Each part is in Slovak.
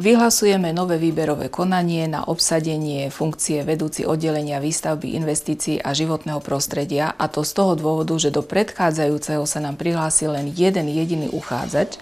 Vyhlasujeme nové výberové konanie na obsadenie funkcie vedúci oddelenia výstavby investícií a životného prostredia a to z toho dôvodu, že do predchádzajúceho sa nám prihlásil len jeden jediný uchádzač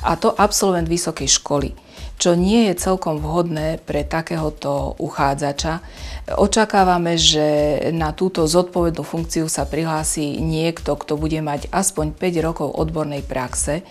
a to absolvent vysokej školy čo nie je celkom vhodné pre takéhoto uchádzača. Očakávame, že na túto zodpovednú funkciu sa prihlási niekto, kto bude mať aspoň 5 rokov odbornej praxe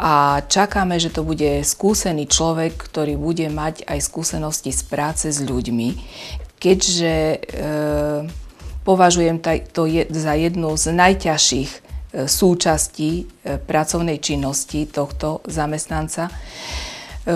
a čakáme, že to bude skúsený človek, ktorý bude mať aj skúsenosti z práce s ľuďmi, keďže e, považujem to za jednu z najťažších e, súčastí e, pracovnej činnosti tohto zamestnanca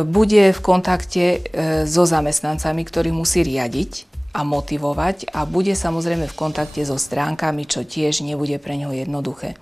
bude v kontakte e, so zamestnancami, ktorý musí riadiť a motivovať a bude samozrejme v kontakte so stránkami, čo tiež nebude pre neho jednoduché.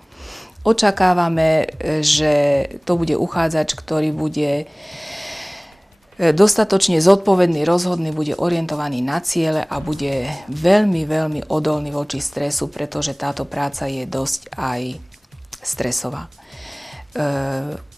Očakávame, e, že to bude uchádzač, ktorý bude e, dostatočne zodpovedný, rozhodný, bude orientovaný na ciele a bude veľmi, veľmi odolný voči stresu, pretože táto práca je dosť aj stresová.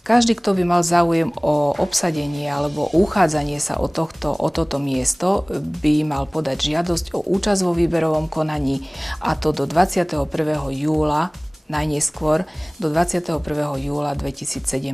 Každý, kto by mal záujem o obsadenie alebo uchádzanie sa o, tohto, o toto miesto, by mal podať žiadosť o účasť vo výberovom konaní a to do 21. júla najneskôr do 21. júla 2017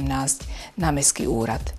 na Mestský úrad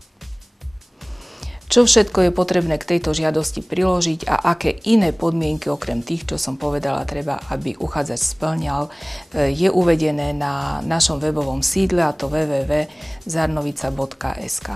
čo všetko je potrebné k tejto žiadosti priložiť a aké iné podmienky okrem tých, čo som povedala, treba, aby uchádzač splňal, e, je uvedené na našom webovom sídle a to www.zarnovica.sk.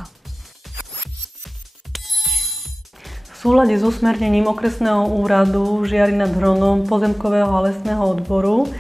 V súlade s usmernením okresného úradu Žiari nad Hronom pozemkového a lesného odboru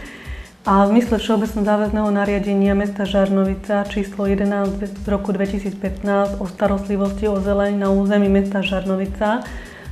a v zmysle Všeobecného záväzného nariadenia mesta Žarnovica číslo 11 z roku 2015 o starostlivosti o zeleň na území mesta Žarnovica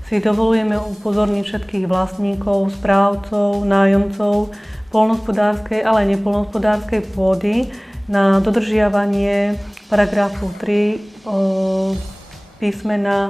si dovolujeme upozorniť všetkých vlastníkov, správcov, nájomcov polnospodárskej, ale aj nepolnospodárskej pôdy na dodržiavanie paragrafu 3 o písmena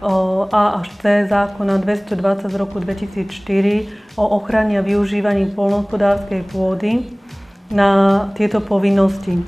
a až C zákona 220 z roku 2004 o ochrane a využívaní polnohospodárskej pôdy na tieto povinnosti.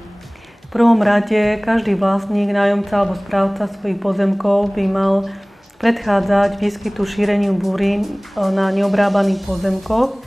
V prvom rade každý vlastník, nájomca alebo správca svojich pozemkov by mal predchádzať výskytu šíreniu burín na neobrábaných pozemkoch,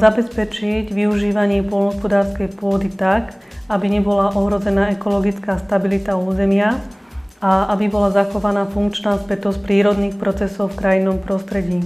zabezpečiť využívanie polnohospodárskej pôdy tak, aby nebola ohrozená ekologická stabilita územia, a aby bola zachovaná funkčná spätosť prírodných procesov v krajinnom prostredí.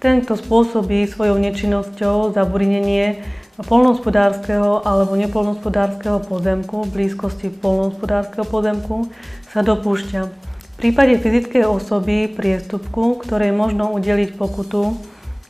Ten, kto spôsobí svojou nečinnosťou zaburinenie polnohospodárskeho alebo nepolnohospodárskeho pozemku v blízkosti polnohospodárskeho pozemku, sa dopúšťa. V prípade fyzickej osoby priestupku, ktorej možno udeliť pokutu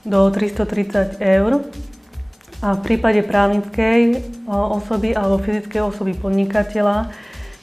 do 330 eur, a v prípade právnickej osoby alebo fyzickej osoby podnikateľa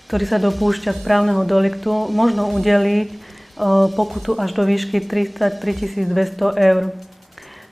ktorý sa dopúšťa správneho deliktu, možno udeliť e, pokutu až do výšky 33 200 eur.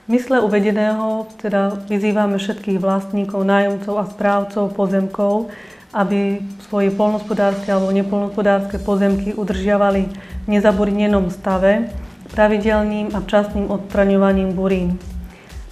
V mysle uvedeného teda vyzývame všetkých vlastníkov, nájomcov a správcov pozemkov, aby svoje polnospodárske alebo nepolnospodárske pozemky udržiavali v nezaburinenom stave pravidelným a včasným odstraňovaním burín.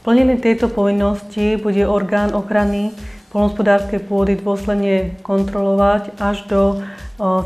Plnenie tejto povinnosti bude orgán ochrany polnospodárskej pôdy dôsledne kontrolovať až do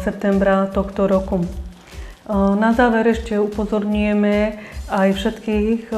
septembra tohto roku. Na záver ešte upozorňujeme aj všetkých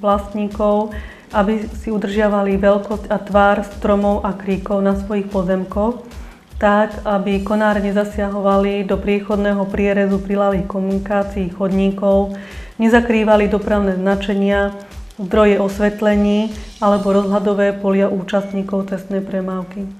vlastníkov, aby si udržiavali veľkosť a tvár stromov a kríkov na svojich pozemkoch, tak aby konáre nezasiahovali do priechodného prierezu prilavých komunikácií chodníkov, nezakrývali dopravné značenia, zdroje osvetlení alebo rozhľadové polia účastníkov cestnej premávky.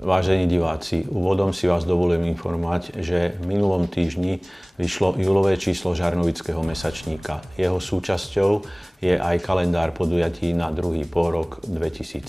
Vážení diváci, úvodom si vás dovolujem informovať, že v minulom týždni vyšlo júlové číslo Žarnovického mesačníka. Jeho súčasťou je aj kalendár podujatí na druhý pôrok 2017,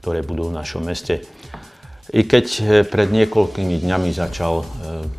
ktoré budú v našom meste. I keď eh, pred niekoľkými dňami začal eh,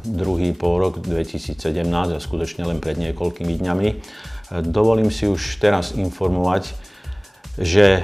druhý pôrok 2017 a skutočne len pred niekoľkými dňami, eh, dovolím si už teraz informovať, že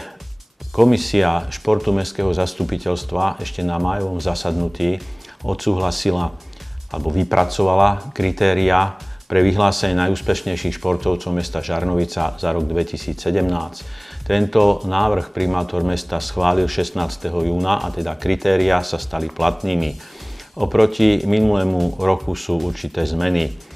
Komisia športu Mestského zastupiteľstva ešte na majovom zasadnutí odsúhlasila alebo vypracovala kritéria pre vyhlásenie najúspešnejších športovcov mesta Žarnovica za rok 2017. Tento návrh primátor mesta schválil 16. júna a teda kritéria sa stali platnými. Oproti minulému roku sú určité zmeny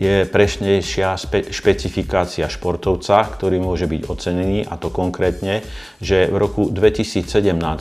je prešnejšia spe- špecifikácia športovca, ktorý môže byť ocenený a to konkrétne, že v roku 2017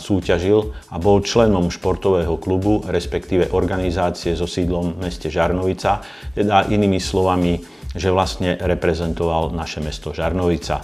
súťažil a bol členom športového klubu, respektíve organizácie so sídlom v meste Žarnovica, teda inými slovami, že vlastne reprezentoval naše mesto Žarnovica.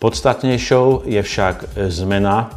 Podstatnejšou je však zmena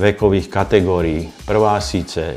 vekových kategórií. Prvá síce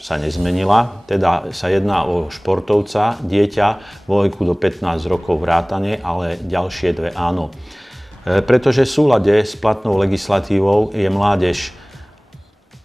sa nezmenila, teda sa jedná o športovca, dieťa vo veku do 15 rokov vrátane, ale ďalšie dve áno. E, pretože v súlade s platnou legislatívou je mládež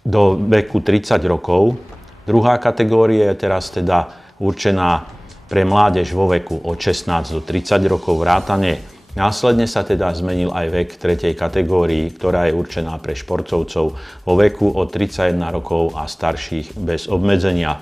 do veku 30 rokov. Druhá kategória je teraz teda určená pre mládež vo veku od 16 do 30 rokov vrátane Následne sa teda zmenil aj vek tretej kategórii, ktorá je určená pre športovcov vo veku od 31 rokov a starších bez obmedzenia.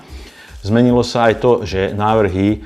Zmenilo sa aj to, že návrhy e,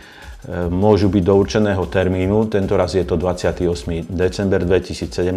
môžu byť do určeného termínu, tento raz je to 28. december 2017,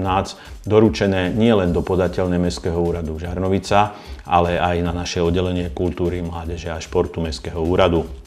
doručené nielen do podateľnej Mestského úradu Žarnovica, ale aj na naše oddelenie kultúry, mládeže a športu Mestského úradu.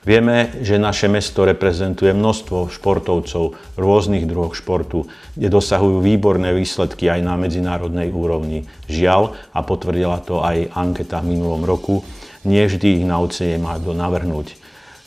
Vieme, že naše mesto reprezentuje množstvo športovcov rôznych druhov športu, kde dosahujú výborné výsledky aj na medzinárodnej úrovni. Žiaľ, a potvrdila to aj anketa v minulom roku, nie vždy ich na ocenenie má kto navrhnúť.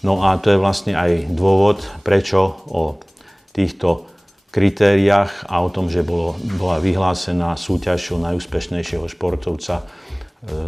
No a to je vlastne aj dôvod, prečo o týchto kritériách a o tom, že bolo, bola vyhlásená súťaž o najúspešnejšieho športovca e,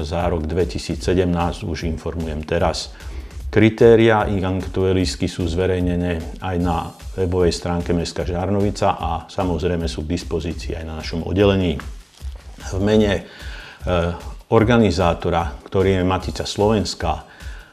za rok 2017, už informujem teraz. Kritéria i anketové lístky sú zverejnené aj na webovej stránke Mestská Žarnovica a samozrejme sú k dispozícii aj na našom oddelení. V mene e, organizátora, ktorý je Matica Slovenská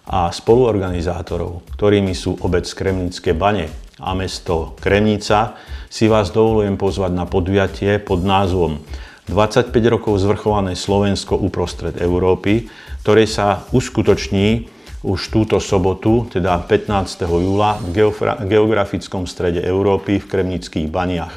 a spoluorganizátorov, ktorými sú obec Kremnické bane a mesto Kremnica, si vás dovolujem pozvať na podujatie pod názvom 25 rokov zvrchované Slovensko uprostred Európy, ktoré sa uskutoční už túto sobotu, teda 15. júla, v geografickom strede Európy v Kremnických baniach.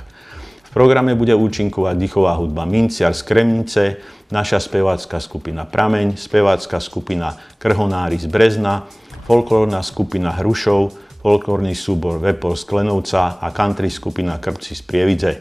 V programe bude účinkovať dýchová hudba Minciar z Kremnice, naša spevácka skupina Prameň, spevácka skupina Krhonári z Brezna, folklórna skupina Hrušov, folklórny súbor Vepol z Klenovca a country skupina Krpci z Prievidze.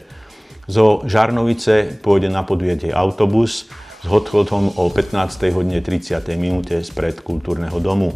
Zo Žarnovice pôjde na podujetie autobus, s odchodom o 15. hodine 30. minúte spred kultúrneho domu.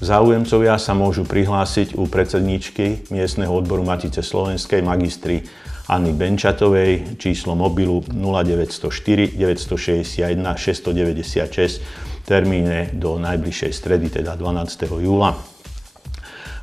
Záujemcovia sa môžu prihlásiť u predsedničky miestneho odboru Matice Slovenskej magistry Anny Benčatovej, číslo mobilu 0904 961 696, termíne do najbližšej stredy, teda 12. júla.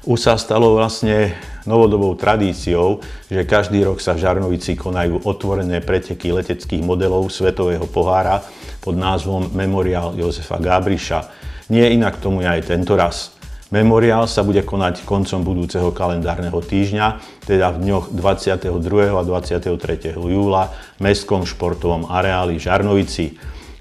Už sa stalo vlastne novodobou tradíciou, že každý rok sa v Žarnovici konajú otvorené preteky leteckých modelov Svetového pohára pod názvom Memoriál Jozefa Gábriša. Nie inak tomu je aj tento raz. Memoriál sa bude konať koncom budúceho kalendárneho týždňa, teda v dňoch 22. a 23. júla v Mestskom športovom areáli Žarnovici.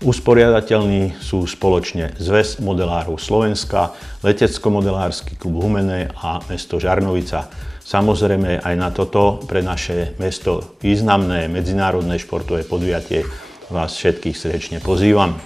Usporiadateľní sú spoločne Zväz modelárov Slovenska, Letecko-modelársky klub Humené a mesto Žarnovica. Samozrejme aj na toto pre naše mesto významné medzinárodné športové podujatie vás všetkých srdečne pozývam.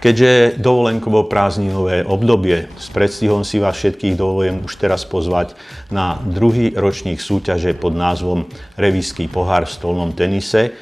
Keďže dovolenkovo prázdninové obdobie, s predstihom si vás všetkých dovolujem už teraz pozvať na druhý ročník súťaže pod názvom Revísky pohár v stolnom tenise,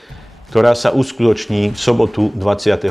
ktorá sa uskutoční v sobotu 29.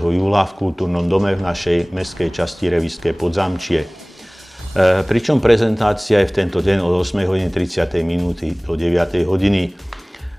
júla v kultúrnom dome v našej mestskej časti Reviské podzamčie. E, pričom prezentácia je v tento deň od 8.30 minúty do 9. hodiny.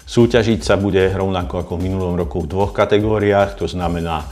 Súťažiť sa bude rovnako ako v minulom roku v dvoch kategóriách, to znamená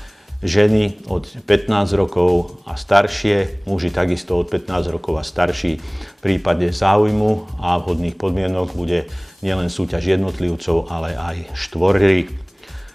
ženy od 15 rokov a staršie, muži takisto od 15 rokov a starší. V prípade záujmu a vhodných podmienok bude nielen súťaž jednotlivcov, ale aj štvorhry.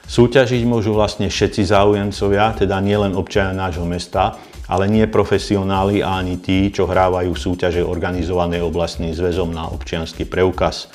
Súťažiť môžu vlastne všetci záujemcovia, teda nielen občania nášho mesta, ale nie profesionáli a ani tí, čo hrávajú súťaže organizované oblastným zväzom na občianský preukaz.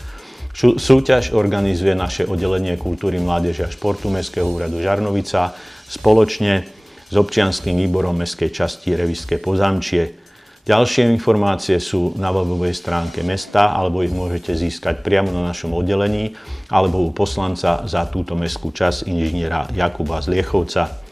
Súťaž organizuje naše oddelenie kultúry, mládeže a športu Mestského úradu Žarnovica spoločne s občianským výborom Mestskej časti Reviské pozamčie. Ďalšie informácie sú na webovej stránke mesta, alebo ich môžete získať priamo na našom oddelení, alebo u poslanca za túto mestskú časť inžiniera Jakuba Zliechovca.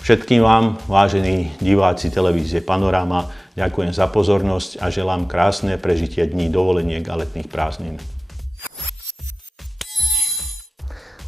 Všetkým vám, vážení diváci televízie Panorama, ďakujem za pozornosť a želám krásne prežitie dní dovoleniek a letných prázdnin.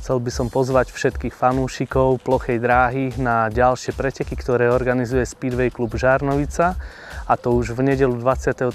Chcel by som pozvať všetkých fanúšikov plochej dráhy na ďalšie preteky, ktoré organizuje Speedway klub Žarnovica a to už v nedelu 23.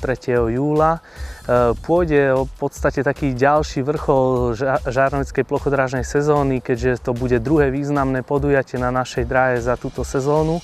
júla. E, pôjde o podstate taký ďalší vrchol žarnovickej plochodrážnej sezóny, keďže to bude druhé významné podujatie na našej dráhe za túto sezónu.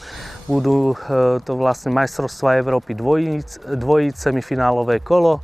Budú e, to vlastne majstrovstvá Európy dvojíc, dvojíc semifinálové kolo, e,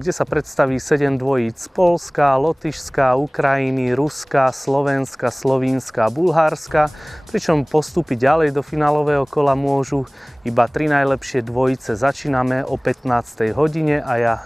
kde sa predstaví 7 dvojíc z Polska, Lotyšska, Ukrajiny, Ruska, Slovenska, Slovínska a Bulharska, pričom postúpiť ďalej do finálového kola môžu iba tri najlepšie dvojice. Začíname o 15. hodine a ja e,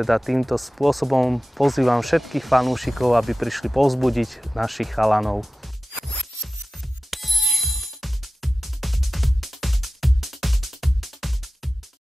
teda týmto spôsobom pozývam všetkých fanúšikov, aby prišli povzbudiť našich chalanov.